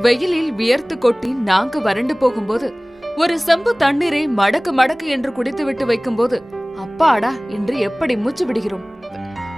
வெயிலில் வியர்த்து கொட்டி நாங்க வறண்டு போகும்போது ஒரு செம்பு தண்ணீரை மடக்கு மடக்கு என்று குடித்துவிட்டு வைக்கும்போது அப்பாடா என்று எப்படி மூச்சு விடுகிறோம்?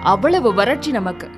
அவ்வளவு வறட்சி நமக்கு.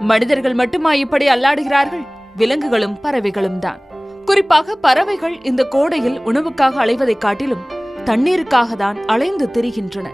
மனிதர்கள் மட்டுமா இப்படி அல்லாடுகிறார்கள்? விலங்குகளும் பறவைகளும் தான். குறிப்பாக பறவைகள் இந்த கோடையில் உணவுக்காக அலைவதைக் காட்டிலும் தண்ணீருக்காக தான் அலைந்து திரிகின்றன.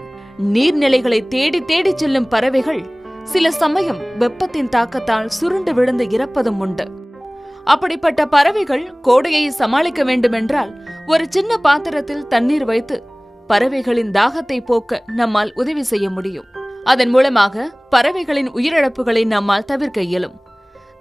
நீர்நிலைகளை தேடி தேடிச் செல்லும் பறவைகள் சில சமயம் வெப்பத்தின் தாக்கத்தால் சுருண்டு விழுந்து இறப்பதும் உண்டு. அப்படிப்பட்ட பறவைகள் கோடையை சமாளிக்க வேண்டுமென்றால் ஒரு சின்ன பாத்திரத்தில் தண்ணீர் வைத்து பறவைகளின் தாகத்தை போக்க நம்மால் உதவி செய்ய முடியும். அதன் மூலமாக பறவைகளின் உயிரிழப்புகளை நம்மால் தவிர்க்க இயலும்.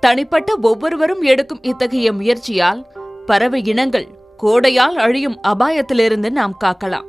தனிப்பட்ட ஒவ்வொருவரும் எடுக்கும் இத்தகைய முயற்சியால் பறவை இனங்கள் கோடையால் அழியும் அபாயத்திலிருந்து நாம் காக்கலாம்.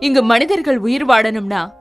இங்கு மனிதர்கள் உயிர் வாழணும்னா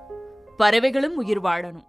பறவைகளும் உயிர் வாழணும்.